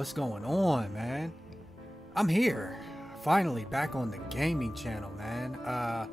what's going on, man? I'm here. Finally back on the gaming channel, man. Uh,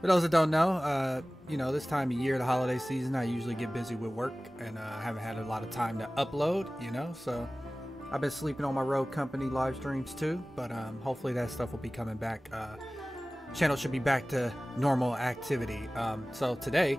for those that don't know, uh, you know, this time of year, the holiday season, I usually get busy with work and uh, I haven't had a lot of time to upload, you know, so I've been sleeping on my Rogue Company live streams too, but um, hopefully that stuff will be coming back. Uh, channel should be back to normal activity. Um, so today,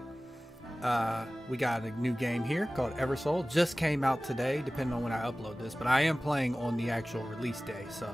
uh, we got a new game here called Eversoul. Just came out today, depending on when I upload this, but I am playing on the actual release day. So,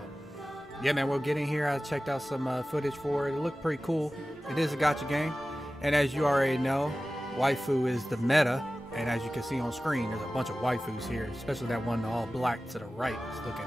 yeah, man, we'll get in here. I checked out some uh, footage for it. It looked pretty cool. It is a gotcha game, and as you already know, waifu is the meta. And as you can see on screen, there's a bunch of waifus here, especially that one all black to the right. It's looking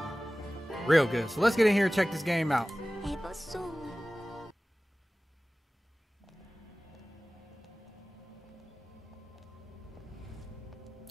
real good. So let's get in here and check this game out.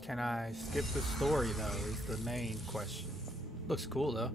Can I skip the story though? Is the main question. Looks cool though.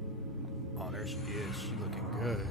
Oh, there she is. She looking good.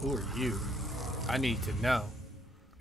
Who are you? I need to know.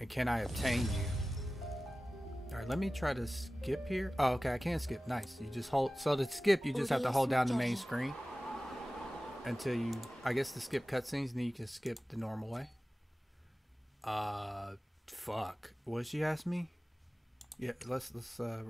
And can I obtain you? Alright, let me try to skip here. Oh, okay, I can skip. Nice. You just hold. So to skip, you just have to hold down the main screen until you. I guess to skip cutscenes, and then you can skip the normal way. Uh, fuck. What she asked me? Yeah, let's let's uh,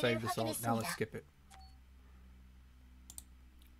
save this all. Now let's skip it.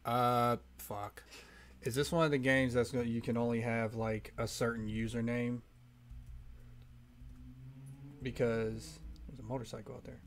Uh, fuck. Is this one of the games that's going you can only have like a certain username? Because there's a motorcycle out there.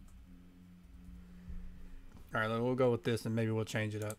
All right, we'll go with this and maybe we'll change it up.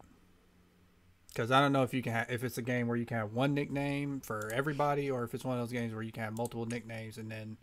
Because I don't know if you can have if it's a game where you can have one nickname for everybody, or if it's one of those games where you can have multiple nicknames and then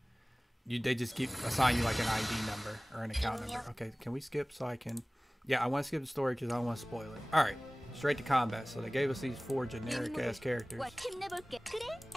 you they just keep assign you like an ID number or an account number. Okay, can we skip so I can? Yeah, I want to skip the story because I don't want to spoil it. All right, straight to combat. So they gave us these four generic ass characters.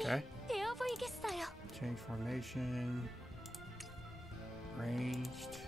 Okay. Change formation. Ranged.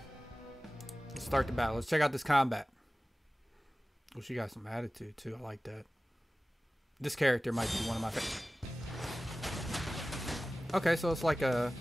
Let's start the battle. Let's check out this combat. Oh, she got some attitude too. I like that. This character might be one of my favorite. Okay, so it's like a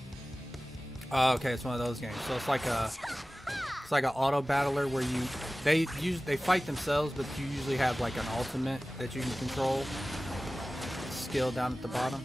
Oh, okay, it's one of those games. So it's like a it's like an auto battler where you they use they fight themselves, but you usually have like an ultimate that you can control. Skill down at the bottom.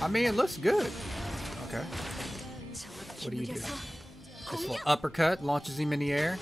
I mean, it looks good. Okay. What do you do? This little uppercut launches him in the air.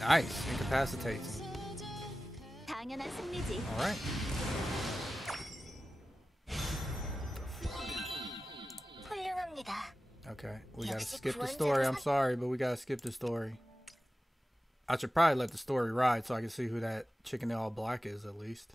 Nice, incapacitates him. All right. Okay, we gotta skip the story. I'm sorry, but we gotta skip the story. I should probably let the story ride so I can see who that chicken all black is at least.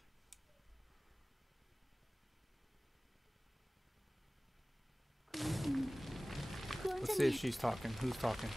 Let's see if she's talking. Who's talking?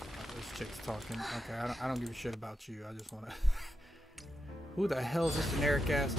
Oh, this chick's talking. Okay, I don't, I don't give a shit about you. I just want to... Who the hell is this generic ass?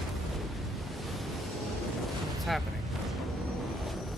What's happening?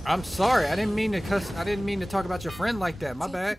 I'm sorry. I didn't mean to cuss. I didn't mean to talk about your friend like that. My bad.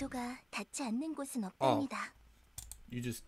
Oh. You just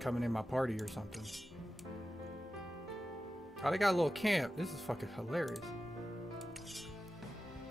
coming in my party or something. Oh, they got a little camp. This is fucking hilarious.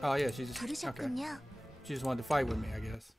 Oh yeah, she just okay. She just wanted to fight with me, I guess.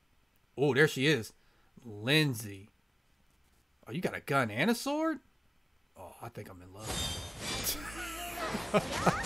Oh, there she is, Linzy. Oh, you got a gun and a sword? Oh, I think I'm in love.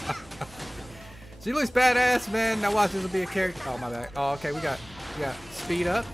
She looks badass, man. Now watch, this will be a character. Oh, my bad. Oh, okay, we got, we got speed up.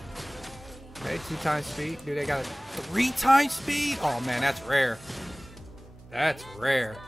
Okay, two times speed. Dude, they got a three times speed? Oh, man, that's rare. That's rare.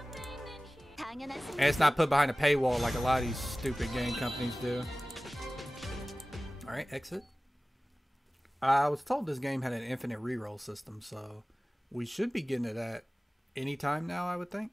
And it's not put behind a paywall like a lot of these stupid game companies do. Alright, exit. I was told this game had an infinite reroll system, so we should be getting to that anytime now, I would think.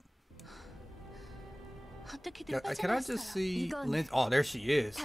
Yeah, can I just see Lynn? Oh, there she is.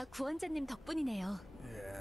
Yeah.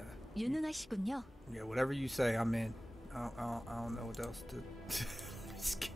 Yeah, whatever you say, I'm in. I don't, I don't, I don't know what else to skip.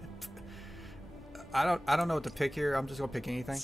I don't I don't know what to pick here. I'm just gonna pick anything.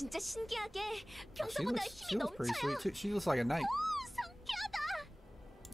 Oh, she, looks, she looks pretty sweet too. She looks like a knight.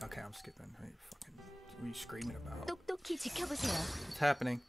Okay, I'm skipping. Hey, fucking, what are you screaming about? What's happening?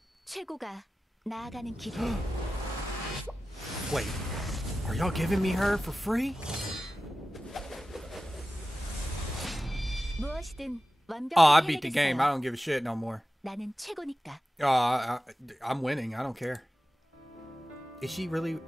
Wait, are y'all giving me her for free? Oh, I beat the game. I don't give a shit no more. Oh, I, am winning. I don't care. Is she really...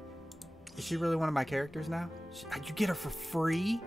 Is she really one of my characters now? She, you get her for free?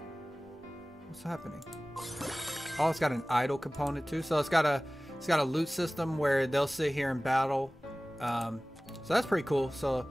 What's happening? Oh, it's got an idle component too. So it's got a it's got a loot system where they'll sit here and battle. Um, so that's pretty cool. So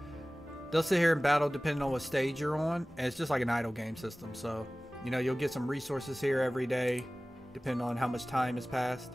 they'll sit here and battle depending on what stage you're on. And it's just like an idle game system. So, you know, you'll get some resources here every day, depending on how much time has passed.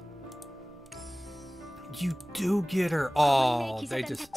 You do get her. Oh, they just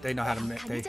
they know how to make they,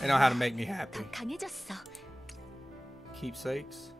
they know how to make me happy. Keepsakes.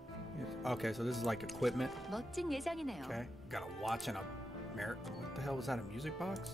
Okay, so this is like equipment. Okay, got a watch and a mirror. What the hell was that? A music box?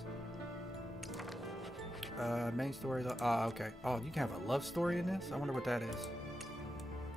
Uh, main story. Ah, uh, okay. Oh, you can have a love story in this? I wonder what that is.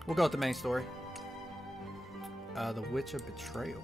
We'll go with the main story. Uh, the Witch of Betrayal.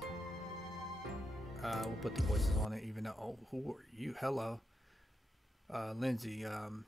Uh, we'll put the voices on it, even though. Oh, who are you? Hello. Uh, Linzy. Um,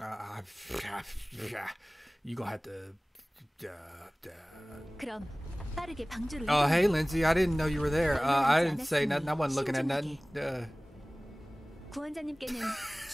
uh, you gonna have to. Uh, uh, oh, hey, Linzy. I didn't know you were there. Uh, I didn't say nothing. I wasn't looking at nothing. Uh, 구원자님께는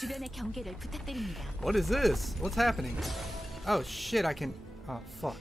주변의 경계를 부탁드립니다. what is this? What's happening? Oh shit! I can. Oh fuck.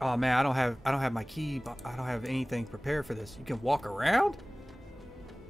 Oh man, I don't have. I don't have my key. but I don't have anything prepared for this. You can walk around.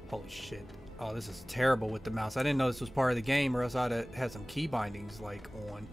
Holy shit! Oh, this is terrible with the mouse. I didn't know this was part of the game, or else I'd have had some key bindings like on.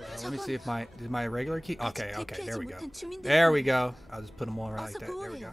Uh, let me see if my is my regular key. Okay, okay, there we go. There we go. I'll just put them all right like that. There we go.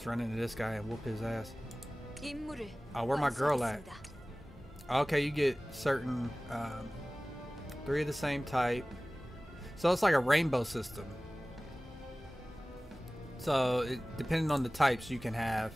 Let's run into this guy and whoop his ass. Oh, where my girl at? Okay, you get certain um, three of the same type. So it's like a rainbow system. So it, depending on the types you can have.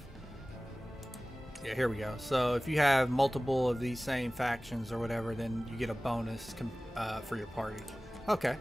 Yeah, here we go. So if you have multiple of these same factions or whatever, then you get a bonus uh, for your party. Okay.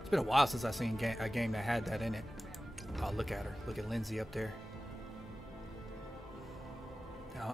It's been a while since I've seen ga a game that had that in it. Oh, look at her. Look at Linzy up there.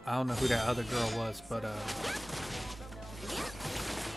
I don't know who that other girl was, but uh,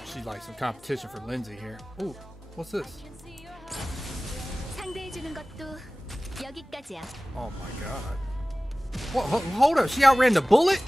she like some competition for Linzy here. Ooh, what's this? Oh my god. What, hold up, she outran the bullet?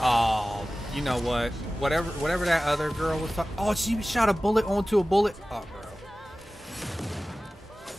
Oh, you know what? Whatever whatever that other girl was talking Oh, she shot a bullet onto a bullet. Oh,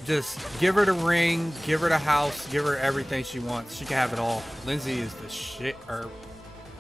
just give her the ring, give her the house, give her everything she wants. She can have it all. Linzy is the shit. Or,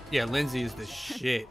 yeah, Linzy is the shit.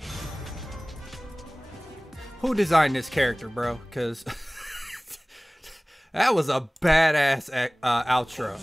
Who designed this character, bro? Because that was a badass uh, outro.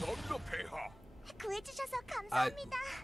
I,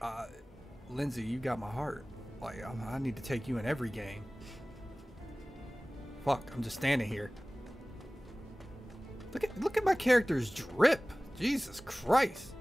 uh, Linzy, you got my heart. Like, I need to take you in every game. Fuck, I'm just standing here. Look at look at my character's drip. Jesus Christ.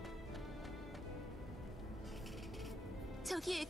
저기에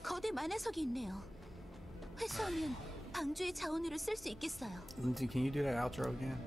Linzy, can you do that outro again?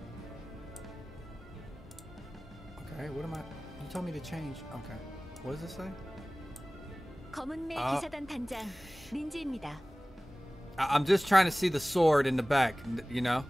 Okay, what am I? You told me to change. Okay. What does it say? 검은 매 uh, 기사단 단장 린지입니다. I am just trying to see the sword in the back, you know?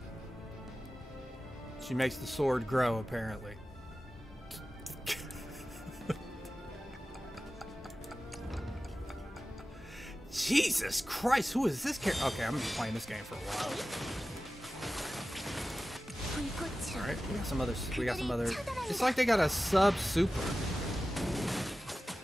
She makes the sword grow, apparently. Jesus Christ, who is this character? Okay, I'm gonna be playing this game for a while. Alright, we got some other- we got some other- It's like they got a sub-super.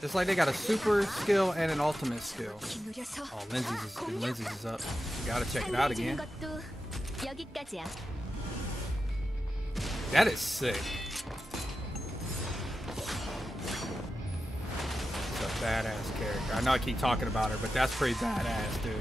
Just like they got a super skill and an ultimate skill. Oh, oh Linzy's is, Linzy's is up. Gotta check it out again. That is sick. It's a badass character. I know I keep talking about her, but that's pretty badass, dude.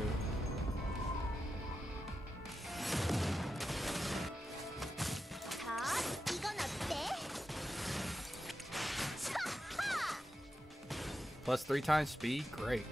Plus three times speed, great.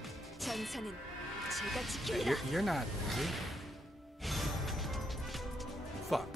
You're, you're, not. Fuck.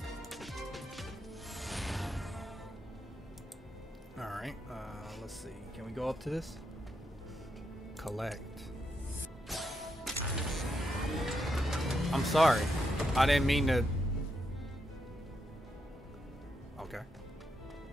Alright, uh, let's see. Can we go up to this? Collect. I'm sorry. I didn't mean to... Okay.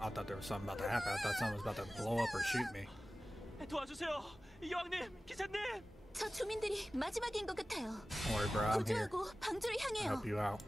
I thought there was something about to happen. I thought something was about to blow up or shoot me. 도와주세요. 여왕님, 기사님. 저 주민들이 마지막인 것 같아요. Don't worry, bro. I'm here. 구조하고 방주를 to 향해요. help you out.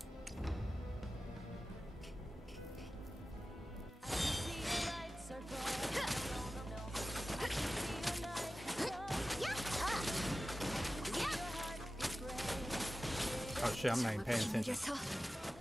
Oh shit, I'm not even paying attention. 당겨서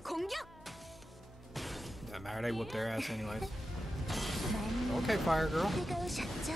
공격! Doesn't matter, they whoop their ass anyways. 많이 Okay, fire girl. 뜨거우셨죠?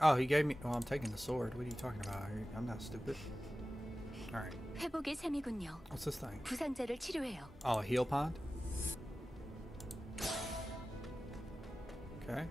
Oh, he gave me. Well, I'm taking the sword. What are you talking about? I'm not stupid. Alright, 회복의 셈이군요. what's this thing? 부상자를 치료해요. Oh, a heal pond? Okay.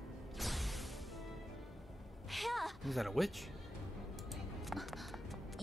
Is that a witch?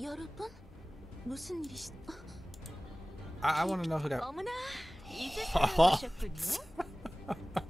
여러분? 무슨 일이시... I, I want to know who that. 어머나, 이제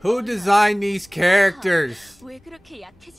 Who designed these characters?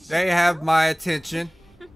They have my attention.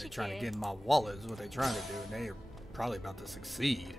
They're trying to get in my wallet is what they're trying to do, and they are probably about to succeed.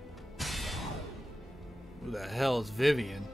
Who the hell is Vivian?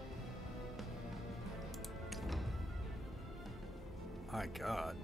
My god.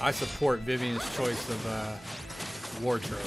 I support Vivian's choice of uh, wardrobe.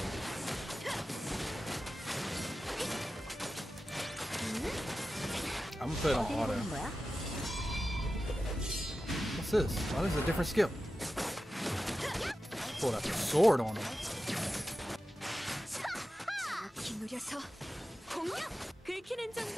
I'm gonna put it on auto. What's this? Oh, this is a different skill. Pulled a sword on him.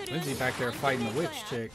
Linzy back there fighting the witch chick.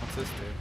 What's this dude?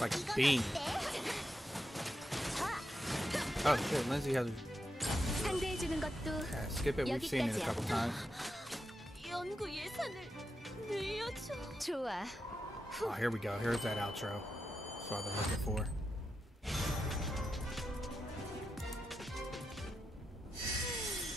Like a beam. Oh shit, Linzy has 상대해주는 것도 Yeah, skip it. We've seen it a couple times. 연구 예산을 늘려줘. 좋아. Oh, here we go. Here's that outro. That's what I've been looking for.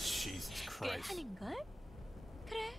Jesus 꽤 Christ. 하는 걸? 그래.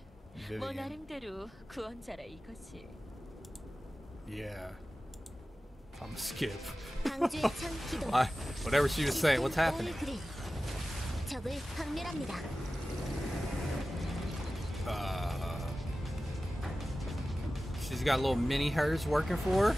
뭐 Vivian. 나름대로 구원자라 이거지. Yeah. I'm gonna skip. 방주의 창 기동. I, whatever she was saying, what's happening? 그래. 적을 박멸합니다. Uh, she's got little mini hers working for her.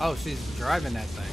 Oh, she's driving that thing.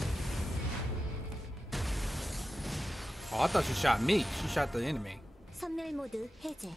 Oh, I thought she shot me. She shot the enemy. 선멸 모드 해제.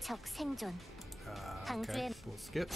적 생존. Uh, okay, 방주에- we'll skip.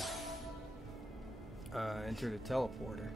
Uh, enter the teleporter.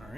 All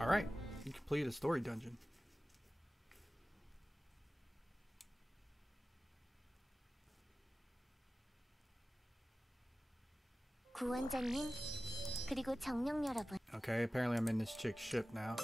All right. You completed a story dungeon. 구원자님 그리고 정령 여러분. Okay, apparently I'm in this chick's ship now.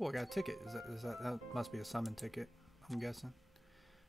Oh, I got a ticket. Is that, is that that must be a summon ticket? I'm guessing.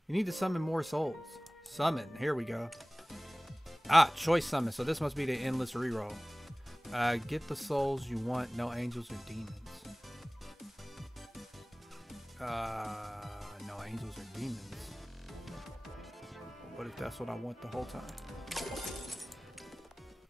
You need to summon more souls. Summon. Here we go. Ah, choice summon. So this must be the endless reroll. Uh, get the souls you want. No angels or demons. Uh, no angels or demons. What if that's what I want the whole time?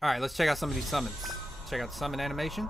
All right, let's check out some of these summons. Check out the summon animation.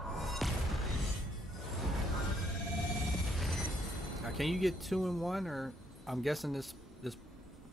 Now, can you get two in one, or I'm guessing this this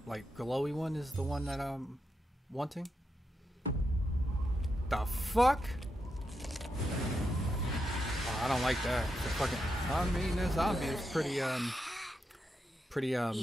like glowy one is the one that I'm wanting. The fuck? I don't like that. The fucking, I mean, this zombie is pretty, um, pretty, um,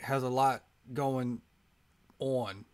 has a lot going on.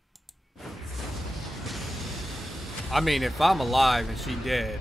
I mean, if I'm alive and she dead,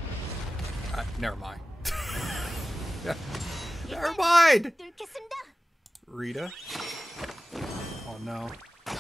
I, never mind. never mind! Rita? Oh no.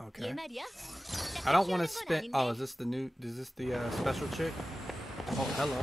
Okay. I don't want to spend. Oh, is this the new? Is this the uh, special chick? Oh, hello.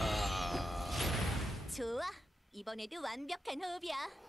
Uh,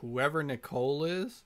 whoever Nicole is,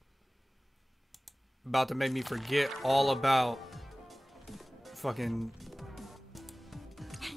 about to make me forget all about fucking.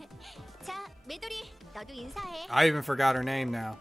I even forgot her name now.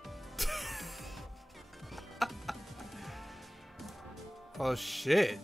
Oh, shit.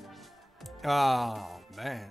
Oh, man.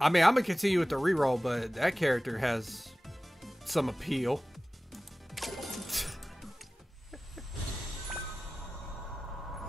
I mean, I'm going to continue with the reroll, but that character has some appeal.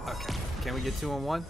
okay. Can we get two on one?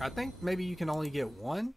I think maybe you can only get one?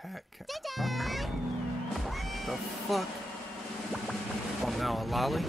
Heck. The fuck? Oh no, a lolly?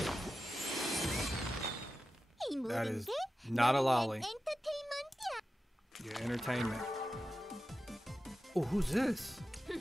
That is not a lolly. Your entertainment. Oh, who's this?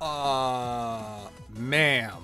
Uh, ma'am.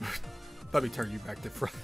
Let me turn you back to front.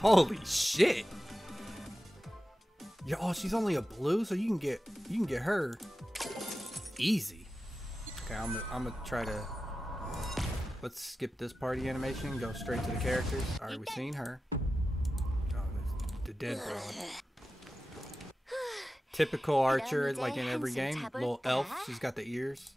Holy shit! Yo, oh, she's only a blue, so you can get you can get her easy. Okay, I'm I'm gonna try to Let's skip this party animation and go straight to the characters. Alright, we've seen her. Oh, the dead broad. Typical archer, like in every game. Little elf, she's got the ears.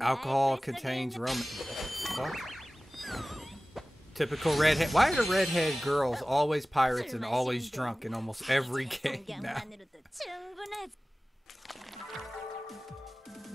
Alcohol contains rum. Fuck. Typical redhead. Why are the redhead girls always pirates and always drunk in almost every game now?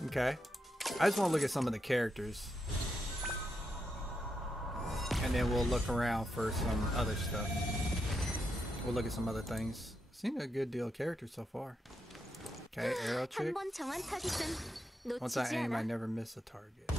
Okay. I just want to look at some of the characters. And then we'll look around for some other stuff. We'll look at some other things. Seen a good deal of characters so far. Okay, arrow chick. Once I aim, I never miss a target.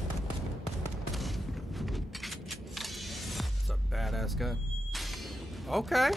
It's a badass gun. Okay.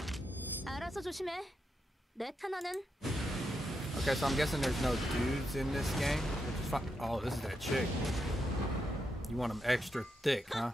Okay, so I'm guessing there's no dudes in this game. Oh, this is that chick. You want them extra thick, huh?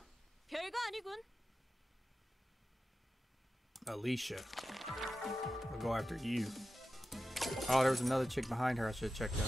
Alicia. I'll go after you. Oh, there was another chick behind her I should have checked out.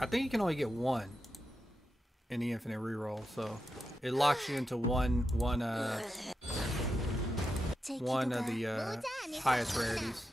I think you can only get one in the infinite reroll, so it locks you into one one uh one of the uh highest rarities.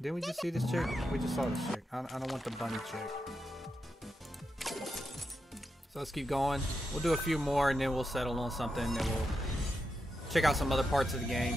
Didn't we just see this chick? We just saw this chick. I, I don't want the bunny chick. So let's keep going. We'll do a few more and then we'll settle on something and we'll check out some other parts of the game.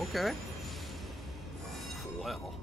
Okay. Well.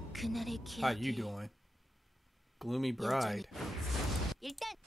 How you doing? Gloomy bride. You're done.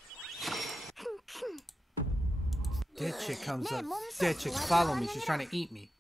Dead chick comes up. Dead chick, follow me. She's trying to eat me.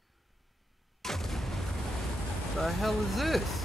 The hell is this?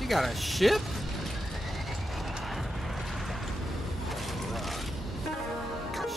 She got a ship?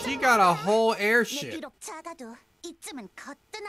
She got a whole airship.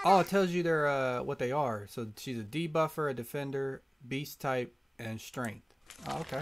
Oh, it tells you they're uh, what they are. So she's a debuffer, a defender, beast type, and strength. Oh, okay.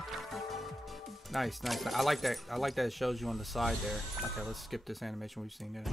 Nice, nice. I like that. I like that it shows you on the side there. Okay, let's skip this animation. We've seen it.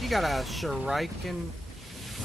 She got a shuriken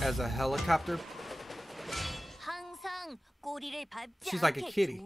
as a helicopter. She's like a kitty.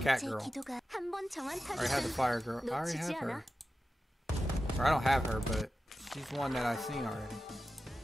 Cat girl. I already have the fire girl. I already have her. Or I don't have her, but she's one that I've seen already.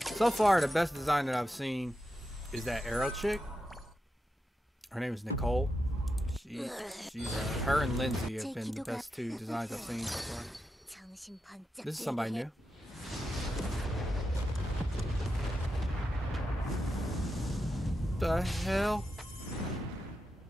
So far, the best design that I've seen is that arrow chick. Her name is Nicole. She, she's uh, her and Linzy have been the best two designs I've seen so far. This is somebody new. The hell?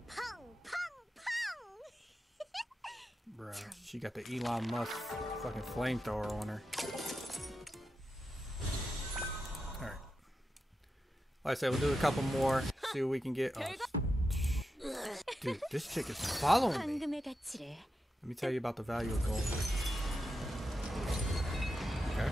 Bruh, she got the Elon Musk fucking flamethrower on her. Alright. Like I said, we'll do a couple more, see what we can get. Oh, Dude, this chick is following me. Let me tell you about the value of gold. Okay.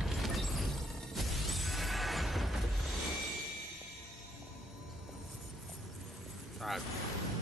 Alright,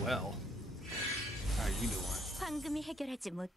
well. Alright, you doing?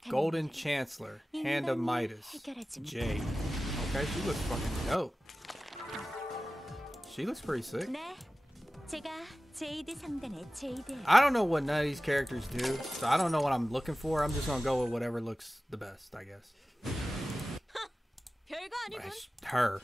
Golden Chancellor, Hand of Midas, Jade. Okay, she looks fucking dope. She looks pretty sick. I don't know what none of these characters do, so I don't know what I'm looking for. I'm just gonna go with whatever looks the best, I guess. Her.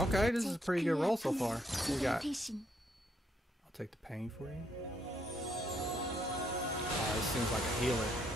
Okay, this is a pretty good roll so far. What we got? I'll take the pain for you. Oh, this seems like a healer.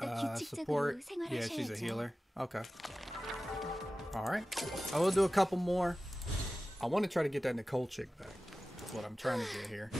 uh, support. Yeah, she's a healer. Okay. All right. I will do a couple more. I want to try to get that Nicole chick back. That's what I'm trying to do here.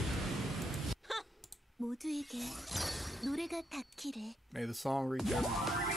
May the song reach everyone.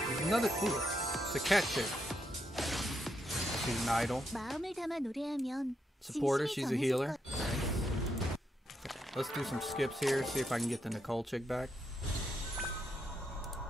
There's another clue. It's a cat chick. She's an idol. Supporter, she's a healer. Let's do some skips here, see if I can get the Nicole chick back.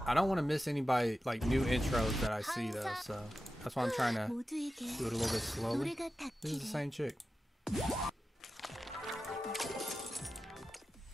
I don't want to miss anybody like new intros that I see though, so that's why I'm trying to do it a little bit slowly. This is the same chick.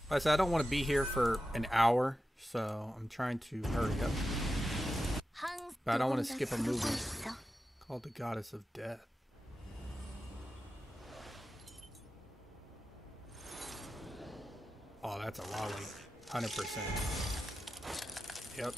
Like I said, I don't want to be here for an hour, so I'm trying to hurry up. But I don't want to skip a movie called The Goddess of Death. Oh, that's a lolly. 100%. Yep,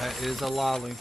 that is a lolly.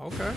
Okay.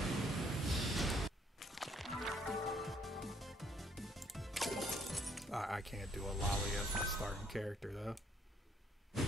I, I, can't do a lolly as my starting character though.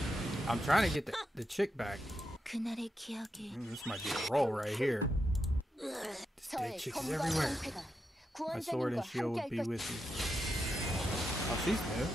I'm trying to get the, the chick back. Mm, this might be a roll right here. This dead chick is everywhere. My sword and shield would be with you. She's new.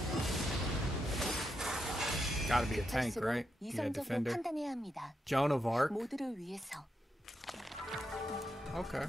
Gotta be a tank, right? Yeah, defender. Joan of Arc. Okay.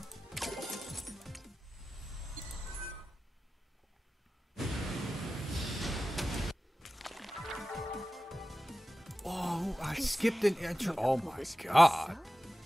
Oh, I skipped an intro. Oh my god.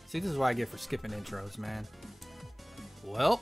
See, this is why I get for skipping intros, man. Well,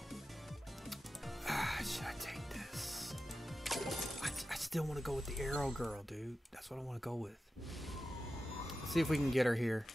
still want to go with the arrow girl, dude. That's what I want to go with. Let's see if we can get her here.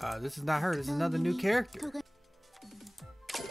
Uh, this is not her. This is another new character.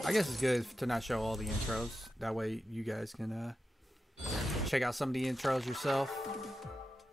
I guess it's good to not show all the intros. That way you guys can uh, check out some of the intros yourself.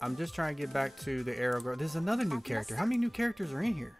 I'm just trying to get back to the Arrow Girl. There's another new character. How many new characters are in here?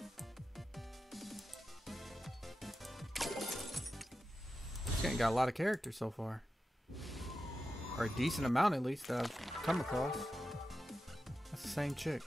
This game got a lot of characters so far. Or a decent amount at least that I've come across. That's the same chick.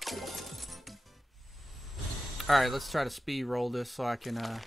Alright, let's try to speed roll this so I can uh,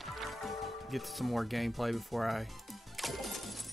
get to some more gameplay before I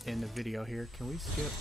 end the video here. Can we skip?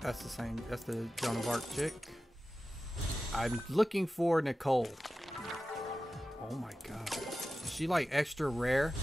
That's the same. That's the Joan of Arc chick. I'm looking for Nicole. Oh my god. Is she like extra rare?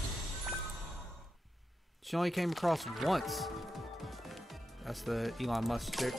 She only came across once. That's the Elon Musk chick.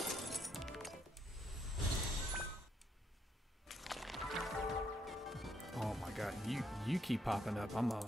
Oh my god, you you keep popping up. I'm a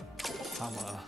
I'm a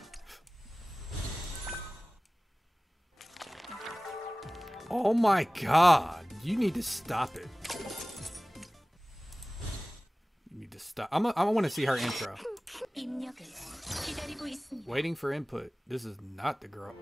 Oh my god, you need to stop it. stuff. I'm a, I want to see her intro. Waiting for input. This is not the girl.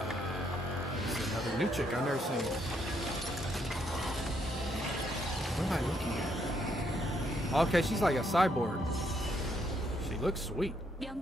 Uh, this is another new chick I've never seen. What am I looking at? Oh, okay, she's like a cyborg. She looks sweet. Your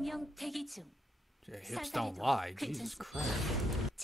hips don't lie. Jesus Christ.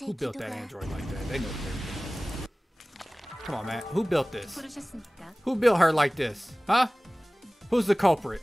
Who built that android like that? They know what they're. Come on, man. Who built this? Who built her like this? Huh? Who's the culprit?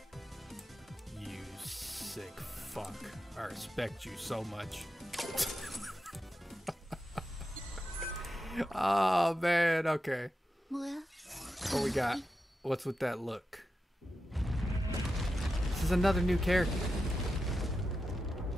You sick fuck. I respect you so much. oh, man. Okay. What we got? What's with that look? This is another new character.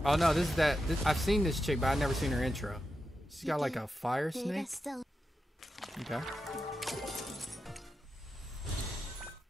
Oh, no. This is that. This, I've seen this chick, but I've never seen her intro. She's got like a fire snake. Okay.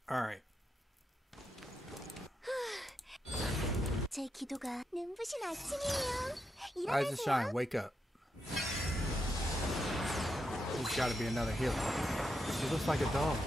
Alright. Eyes of Shine, wake up. There's gotta be another healer. She looks like a dog.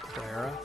Clara.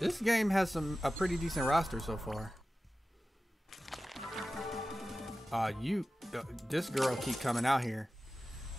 This game has some a pretty decent roster so far. Uh, you, uh, this girl keep coming out here.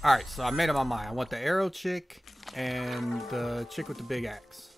All right, so I made up my mind. I want the arrow chick and the chick with the big axe.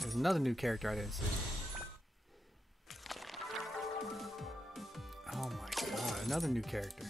There's another new character I didn't see. Oh my god, another new character.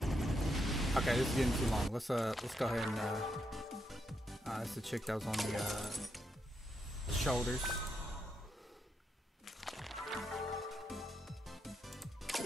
Okay, this is getting too long. Let's uh, let's go ahead and uh, uh that's the chick that was on the uh shoulders.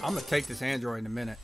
I'm gonna take this android in a minute.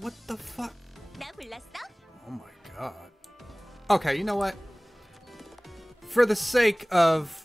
What the fuck? Oh my god. Okay, you know what? For the sake of,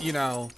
you know,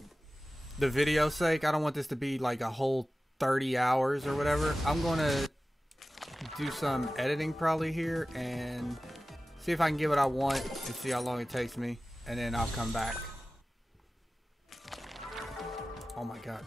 the video sake, I don't want this to be like a whole 30 hours or whatever. I'm gonna do some editing probably here and see if I can get what I want and see how long it takes me. And then I'll come back. Oh my god.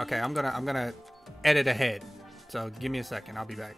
Okay, I'm gonna I'm gonna edit ahead. So give me a second, I'll be back.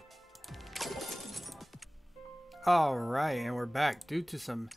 Alright, and we're back. Due to some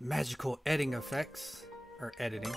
magical editing effects, or editing,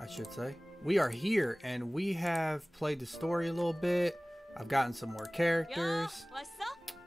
I should say. We are here, and we have played the story a little bit. I've gotten some more characters.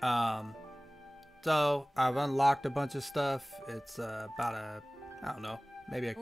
Um, so I've unlocked a bunch of stuff. It's uh, about a, I don't know, maybe a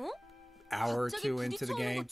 hour or two into the game.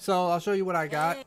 So I'll show you what I got.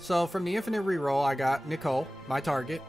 So from the infinite reroll, I got Nicole, my target.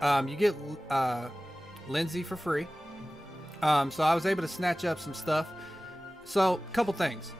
Um, you get uh, Linzy for free. Um, so I was able to snatch up some stuff. So a couple things.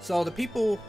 So the people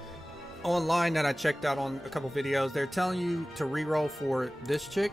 online that I checked out on a couple videos, they're telling you to reroll for this chick,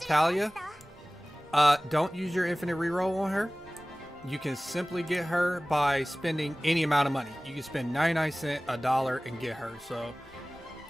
Talia. Uh, don't use your infinite reroll on her you can simply get her by spending any amount of money. You can spend 99 cent, a dollar, and get her. So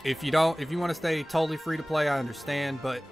if you don't, if you want to stay totally free to play, I understand. But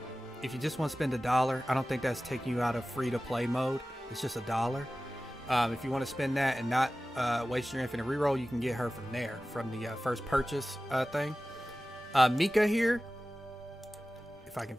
if you just want to spend a dollar, I don't think that's taking you out of free to play mode. It's just a dollar. Um, if you want to spend that and not uh, waste your infinite reroll, you can get her from there, from the uh, first purchase uh, thing. Uh, Mika here, if I can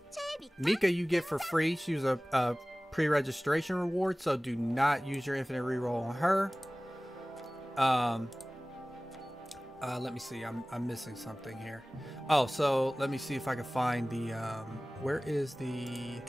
Mika, you get for free. She was a, a pre-registration reward, so do not use your infinite reroll on her. Um, uh, let me see. I'm I'm missing something here. Oh, so let me see if I can find the um. Where is the?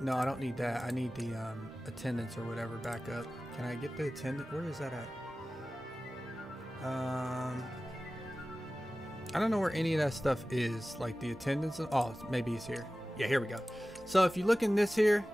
No, I don't need that. I need the um attendance or whatever back up. Can I get the attendant? Where is that at? Um. I don't know where any of that stuff is, like the attendance. Oh, maybe it's here. Yeah, here we go. So if you look in this here,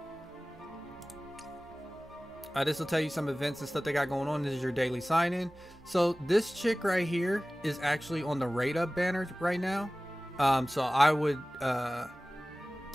uh, this will tell you some events and stuff they got going on. This is your daily sign in. So this chick right here is actually on the rate up banner right now. Um, so I would, uh,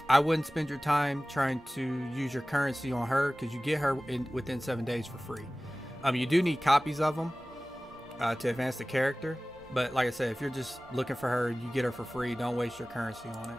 I wouldn't spend your time trying to use your currency on her because you get her in within seven days for free. Um, you do need copies of them uh, to advance the character. But like I said, if you're just looking for her, you get her for free. Don't waste your currency on it.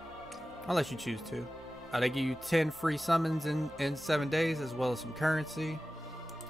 Unless you choose to. Uh, they give you 10 free summons in, in 7 days as well as some currency.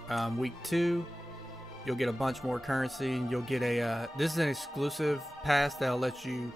Um, week 2, you'll get a bunch more currency. And you'll get a... Uh, this is an exclusive pass that'll let you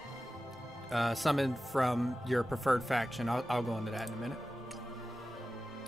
uh, summon from your preferred faction. I'll, I'll go into that in a minute.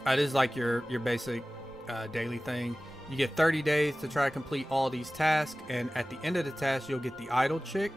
Uh, this is like your, your basic uh, daily thing. You get 30 days to try to complete all these tasks, and at the end of the task, you'll get the idol chick.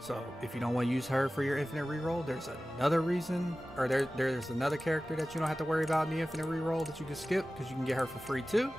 So if you don't want to use her for your infinite reroll, there's another reason, or there there's another character that you don't have to worry about in the infinite reroll that you can skip because you can get her for free too.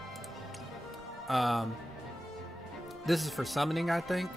Um, this is for summoning, I think.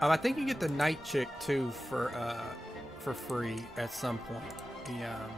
Um, I think you get the night chick too for uh for free at some point. The um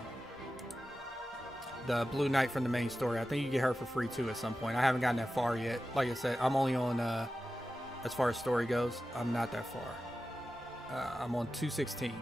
the Blue Knight from the main story. I think you get her for free too at some point. I haven't gotten that far yet. Like I said, I'm only on uh as far as story goes. I'm not that far. Uh, I'm on 216.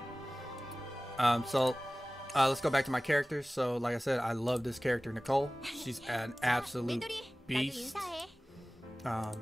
Um, so uh, let's go back to my characters. So like I said, I love this character, Nicole. She's an absolute beast. Um,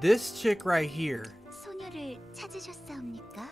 this chick right here,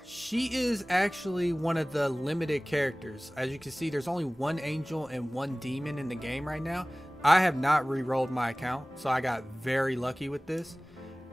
she is actually one of the limited characters. As you can see, there's only one angel and one demon in the game right now. I have not re-rolled my account, so I got very lucky with this.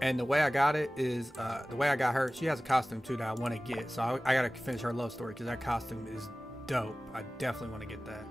And the way I got it is, uh, the way I got her, she has a costume too that I want to get. So I, I got to finish her love story because that costume is dope. I definitely want to get that.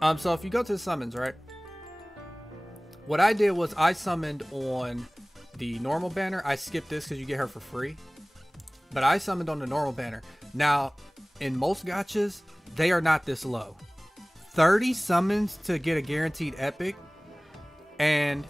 Um, so if you go to the summons, right? What I did was I summoned on the normal banner. I skipped this because you get her for free. But I summoned on the normal banner. Now, in most gachas, they are not this low. 30 summons to get a guaranteed epic. And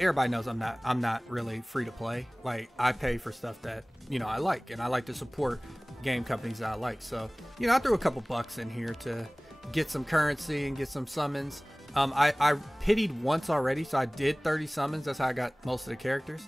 everybody knows I'm not I'm not really free to play. Like I pay for stuff that, you know, I like and I like to support game companies that I like. So, you know, I threw a couple bucks in here to get some currency and get some summons. Um, I, I pitied once already, so I did 30 summons. That's how I got most of the characters.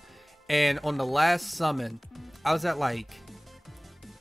And on the last summon, I was at like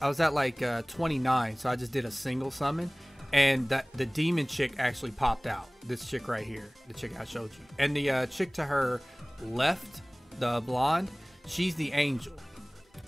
I was at like uh, 29, so I just did a single summon, and that the demon chick actually popped out. This chick right here, the chick I showed you, and the uh, chick to her left, the blonde, she's the angel,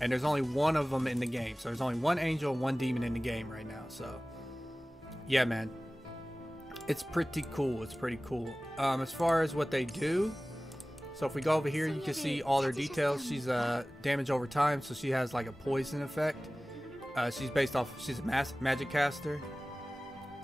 and there's only one of them in the game. So there's only one angel, one demon in the game right now. So yeah, man, it's pretty cool. It's pretty cool. Um, as far as what they do, so if we go over here, you can see all their details. She's uh, damage over time, so she has like a poison effect. Uh, she's based off. She's a mass, magic caster.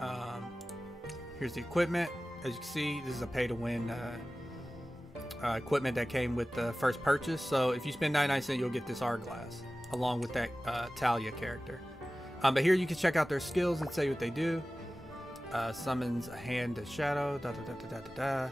Um, here's the equipment. As you can see, this is a pay-to-win uh, uh, equipment that came with the first purchase. So if you spend 99 cents, you'll get this hourglass along with that uh, Talia character. Um, but here you can check out their skills and see what they do. Uh, summons a hand to shadow. Da, da, da, da, da, da,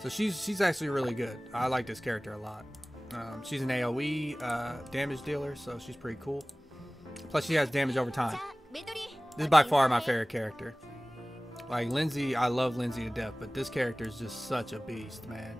So she's she's actually really good. I like this character a lot. Um, she's an AOE uh, damage dealer, so she's pretty cool. Plus she has damage over time. This is by far my favorite character. Like Linzy, I love Linzy to death, but this character is just such a beast, man.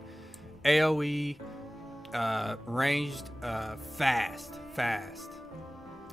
AOE, uh, ranged, uh, fast, fast.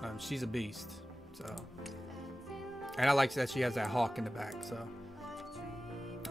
Um, she's a beast. So, and I like that she has that hawk in the back. So,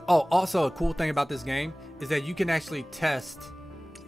oh, also a cool thing about this game is that you can actually test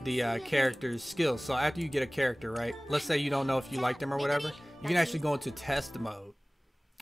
the uh, character's skills. So after you get a character, right? Let's say you don't know if you like them or whatever, you can actually go into test mode.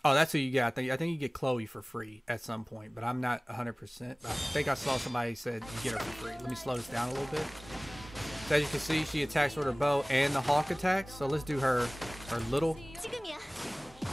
Oh, that's who you get. I think I think you get Chloe for free at some point, but I'm not 100%. I think I saw somebody said you get her for free. Let me slow this down a little bit. So as you can see, she attacks with her bow and the hawk attacks. So let's do her her little.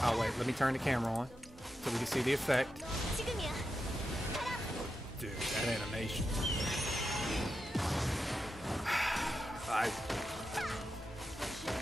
Oh wait, let me turn the camera on so we can see the effect. Dude, that animation. I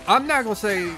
I'm not gonna say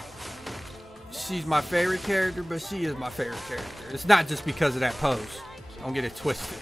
she's my favorite character, but she is my favorite character. It's not just because of that pose. Don't get it twisted.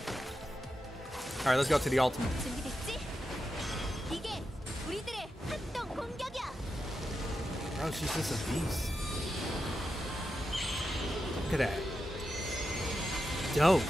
Alright, let's go to the ultimate. Oh, she's just a beast. Look at that. Dope.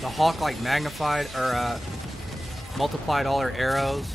The hawk like magnified or uh, multiplied all her arrows.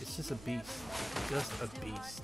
It's just a beast. Just a beast.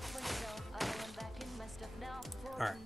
Alright.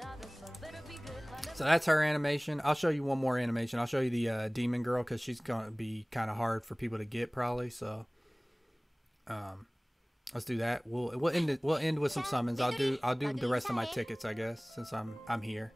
So that's her animation. I'll show you one more animation. I'll show you the uh, demon girl because she's going to be kind of hard for people to get probably. So um, let's do that. We'll we'll end it. We'll end with some summons. I'll do I'll do the rest of my tickets I guess since I'm I'm here.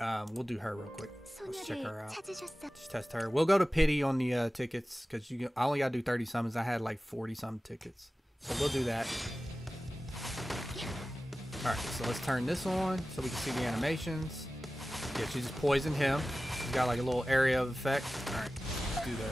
Um, we'll do her real quick. Let's check her out. Just test her. We'll go to pity on the uh, tickets because you I only got to do 30 summons. I had like 40 some tickets, so we'll do that. Alright, so let's turn this on so we can see the animations. Yeah, she just poisoned him. She's got like a little area of effect. Alright, do the...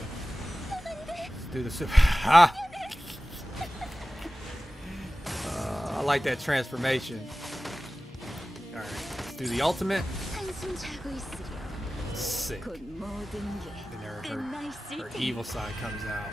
Let's do the super... Ha! Ah! uh, I like that transformation. Alright, let's do the ultimate. Sick. And her, her evil side comes out.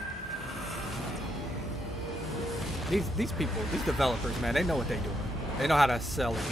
These, these people, these developers, man, they know what they're doing. They know how to sell a game.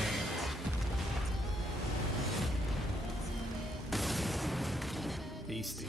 Beastie.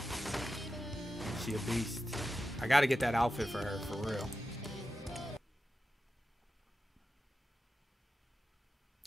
She a beast. I gotta get that outfit for her, for real.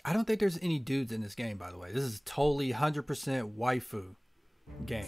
I don't think there's any dudes in this game, by the way. This is totally 100% waifu game.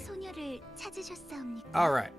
Alright.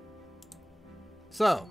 So,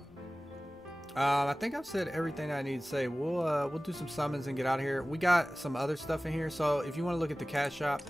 um, I think I've said everything I need to say. We'll uh, we'll do some summons and get out of here. We got some other stuff in here. So if you want to look at the cash shop,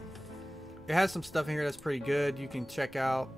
it has some stuff in here that's pretty good. You can check out.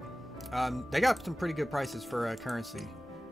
Um, they got some pretty good prices for uh, currency.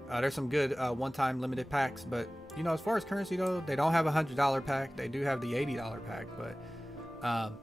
Uh, there's some good uh, one-time limited packs, but you know, as far as currency though, they don't have a hundred dollar pack. They do have the eighty dollar pack, but um,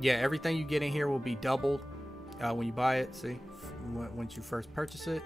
yeah, everything you get in here will be doubled uh, when you buy it. See, once you first purchase it.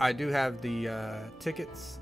I do have the uh, tickets,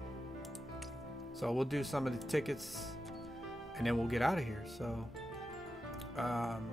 so we'll do some of the tickets, and then we'll get out of here. So, um,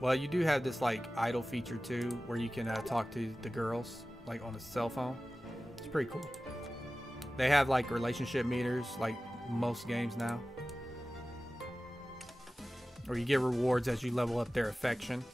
well, you do have this like idle feature too, where you can uh, talk to the girls like on a cell phone. It's pretty cool. They have like relationship meters, like most games now. Or you get rewards as you level up their affection.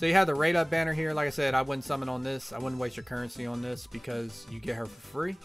So you have the rate up banner here. Like I said, I wouldn't summon on this. I wouldn't waste your currency on this because you get her for free.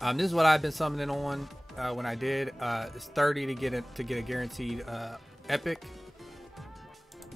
Um, this is what I've been summoning on uh, when I did. Uh, it's 30 to get it to get a guaranteed uh, epic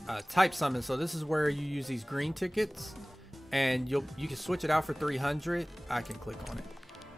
uh, type summon. So this is where you use these green tickets and you'll you can switch it out for 300 i can click on it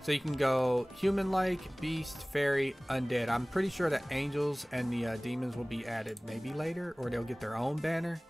so you can go human-like beast fairy undead. I'm pretty sure that angels and the uh, demons will be added maybe later or they'll get their own banner.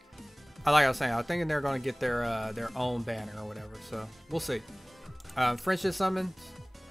I like i was saying i'm thinking they're going to get their uh, their own banner or whatever so we'll see. Um, friendship summons?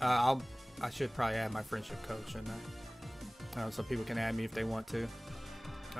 Uh, i'll i should probably add my friendship code shouldn't i? Uh, so people can add me if they want to.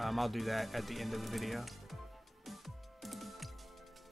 Um, i'll do that at the end of the video.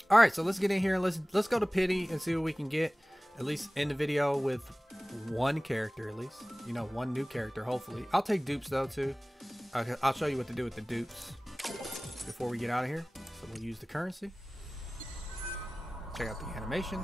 All right, so let's get in here and let's let's go to pity and see what we can get at least end the video with one character at least. You know, one new character, hopefully. I'll take dupes though too. I'll show you what to do with the dupes before we get out of here. So we'll use the currency. Check out the animation.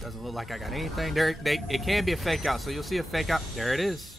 Doesn't look like I got anything. There, they, it can be a fake out. So you'll see a fake out. There it is.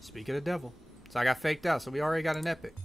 Speak of the devil. So I got faked out. So we already got an epic.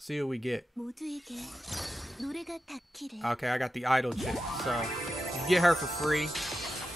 See what we get. Okay, I got the idol chip. So get her for free,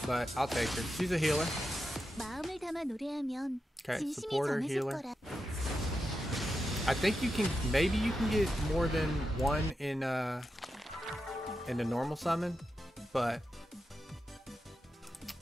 but I'll take her. She's a healer. Okay, supporter, healer. I think you can, maybe you can get more than one in, a in a normal summon, but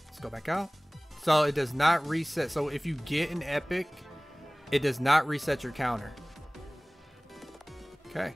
let's go back out. So it does not reset. So if you get an epic, it does not reset your counter. Okay.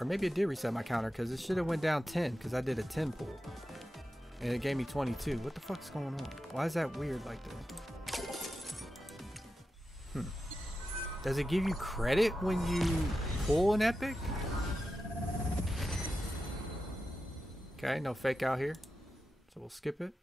Or maybe it did reset my counter because it should have went down 10 because I did a 10 pull. And it gave me 22. What the fuck's going on? Why is that weird like that? Hmm. Does it give you credit when you pull an epic? Okay, no fake out here. So we'll skip it.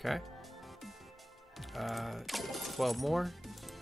Okay. Uh, 12 more.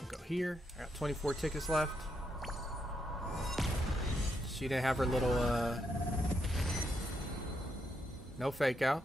Go here. I got 24 tickets left. She didn't have her little, uh... No fake out.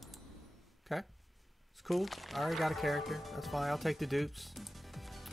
Okay. It's cool. I already got a character. That's fine. I'll take the dupes.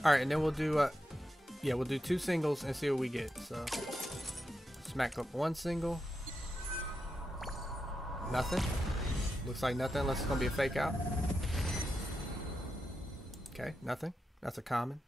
Alright, and then we'll do, uh... Yeah, we'll do two singles and see what we get. So, smack up one single. Nothing. Looks like nothing unless it's going to be a fake out. Okay, nothing. That's a common.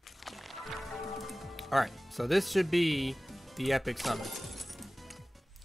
Alright, so this should be the epic summon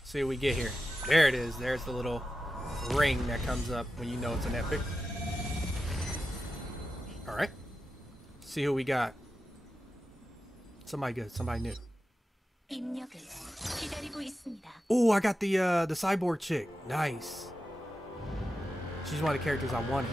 see what we get here. There it is. There's the little ring that comes up when you know it's an epic. Alright. See who we got. Somebody good. Somebody new. Oh, I got the uh, the cyborg chick. Nice. She's one of the characters I wanted.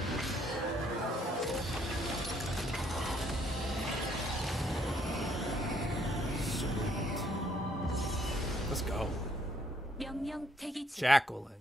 Jacqueline.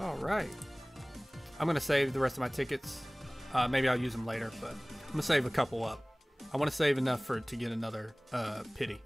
All right. I'm going to save the rest of my tickets. Uh, maybe I'll use them later, but I'm going to save a couple up. I want to save enough for to get another uh, pity.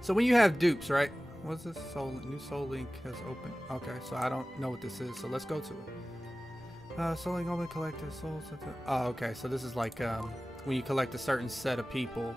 So when you have dupes, right? What's this? Soul, new Soul Link has opened. Okay, so I don't know what this is, so let's go to it. Uh, Soul Link only collected souls. Oh, okay, so this is like um, when you collect a certain set of people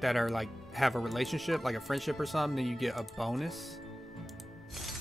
that are like have a relationship, like a friendship or something, then you get a bonus.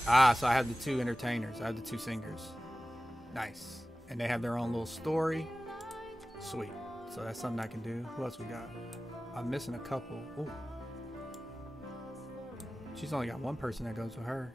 Ah, so I have the two entertainers. I have the two singers. Nice. And they have their own little story. Sweet. So that's something I can do. Who else we got? I'm missing a couple. Ooh. She's only got one person that goes with her.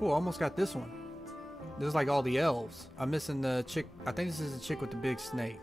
Ooh, almost got this one. This is like all the elves. I'm missing the chick. I think this is the chick with the big snake.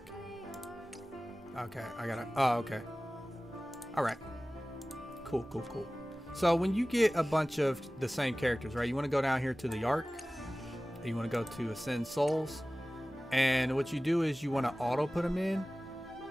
Okay, I gotta. Oh, okay. All right. Cool, cool, cool. So when you get a bunch of the same characters, right? You want to go down here to the Ark. You want to go to Ascend Souls. And what you do is you want to auto put them in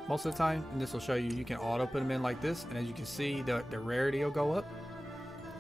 most of the time. And this will show you, you can auto put them in like this. And as you can see, the, the rarity will go up.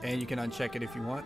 And you can uncheck it if you want.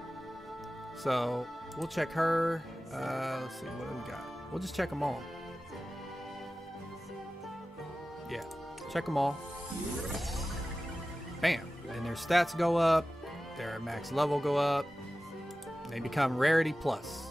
So we'll check her. Uh, let's see, what do we got? We'll just check them all. Yeah, check them all. Bam. And their stats go up. Their max level go up. They become rarity plus.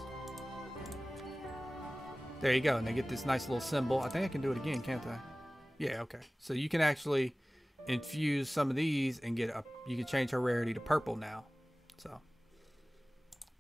There you go. And they get this nice little symbol. I think I can do it again, can't I? Yeah, okay. So you can actually infuse some of these and get a, you can change her rarity to purple now. So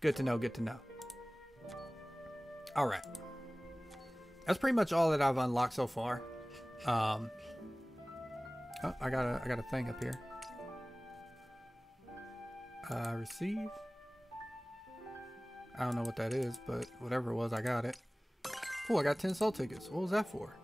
good to know, good to know. All right. That's pretty much all that I've unlocked so far. Um, oh, I got a, I got a thing up here. Uh, receive. I don't know what that is, but whatever it was, I got it. Oh, I got 10 soul tickets. What was that for?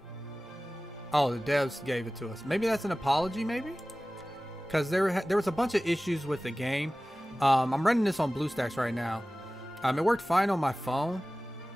Oh, the devs gave it to us. Maybe that's an apology, maybe? Because there, there was a bunch of issues with the game. Um, I'm running this on BlueStacks right now. Um, it worked fine on my phone.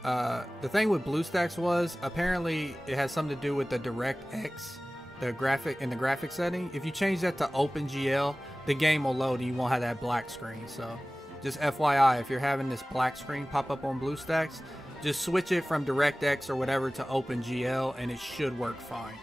Uh, the thing with BlueStacks was apparently it has something to do with the DirectX, the graphic in the graphic setting. If you change that to OpenGL, the game will load and you won't have that black screen. So, just FYI, if you're having this black screen pop up on BlueStacks, just switch it from DirectX or whatever to OpenGL and it should work fine.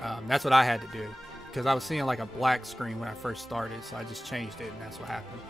Um, that's what I had to do because I was seeing like a black screen when I first started, so I just changed it and that's what happened.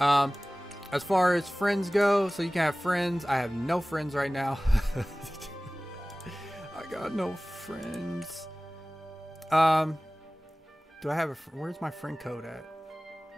Um, as far as friends go, so you can have friends. I have no friends right now. I got no friends. Um, do I have a? Where's my friend code at?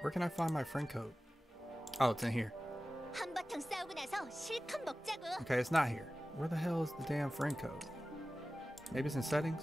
Where can I find my friend code? Oh, it's in here. Okay, it's not here. Where the hell is the damn friend code? Maybe it's in settings.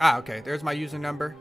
Ah, okay. There's my user number.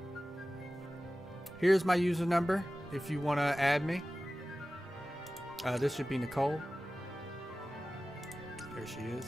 Here's my user number if you want to add me. Uh, this should be Nicole. There she is.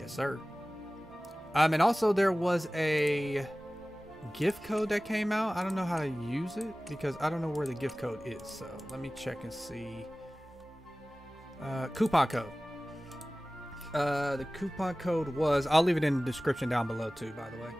Yes, sir. Um, and also there was a gift code that came out. I don't know how to use it because I don't know where the gift code is. So let me check and see. Uh, coupon code. Uh, the coupon code was, I'll leave it in the description down below too, by the way.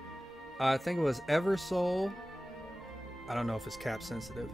Uh, I think it was Eversoul. I don't know if it's cap sensitive.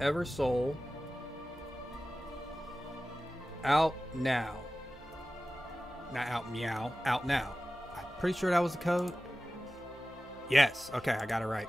Eversoul. Out now. Not out meow. Out now. I'm pretty sure that was the code. Yes. Okay, I got it right.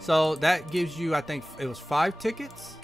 So that gives you, I think it was five tickets.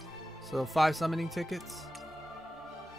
So five summoning tickets.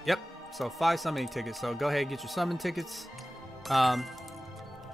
Yep. So five summoning tickets. So go ahead and get your summon tickets. Um,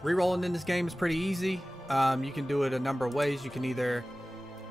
rerolling in this game is pretty easy. Um, you can do it a number of ways. You can either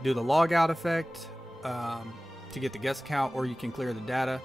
do the logout effect um, to get the guest account, or you can clear the data,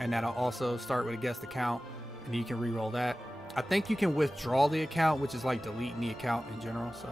and that'll also start with a guest account, and you can re-roll that. I think you can withdraw the account, which is like deleting the account in general. So,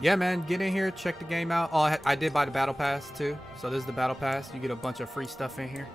yeah, man, get in here, check the game out. Oh, I, I did buy the battle pass too. So this is the battle pass. You get a bunch of free stuff in here,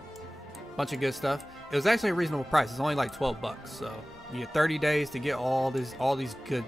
bunch of good stuff. It was actually a reasonable price. It's only like 12 bucks. So you get 30 days to get all these all these good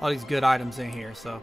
all these good items in here. So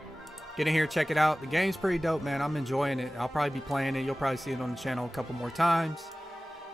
get in here, check it out. The game's pretty dope, man. I'm enjoying it. I'll probably be playing it. You'll probably see it on the channel a couple more times.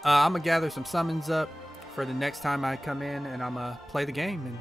Uh, I'm gonna gather some summons up for the next time I come in, and I'm gonna play the game, and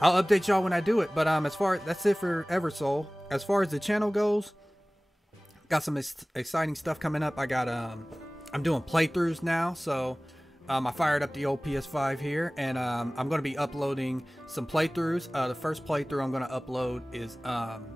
I'll update y'all when I do it. But um, as far that's it for Eversoul. As far as the channel goes, got some ex exciting stuff coming up. I got um, I'm doing playthroughs now, so um, I fired up the old PS5 here, and um, I'm going to be uploading some playthroughs. Uh, the first playthrough I'm going to upload is um,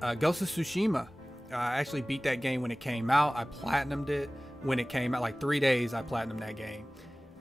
uh, Ghost of Tsushima. I actually beat that game when it came out. I platinumed it when it came out. Like three days, I platinumed that game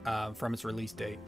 uh, from its release date.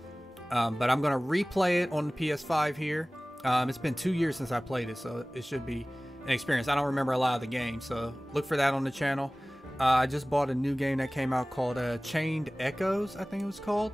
Um, but I'm going to replay it on the PS5 here. Um, it's been two years since I played it, so it should be an experience. I don't remember a lot of the game, so look for that on the channel. Uh, I just bought a new game that came out called uh, Chained Echoes, I think it was called.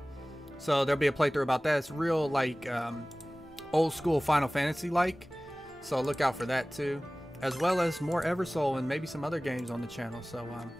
So there'll be a playthrough about that. It's real like um, old school Final Fantasy like. So look out for that too, as well as more Eversoul and maybe some other games on the channel. So um,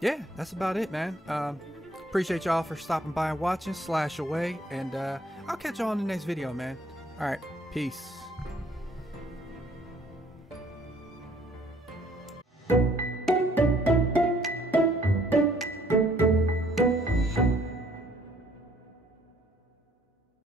yeah, that's about it, man. Um, appreciate y'all for stopping by and watching. Slash away, and uh, I'll catch y'all in the next video, man. All right, peace.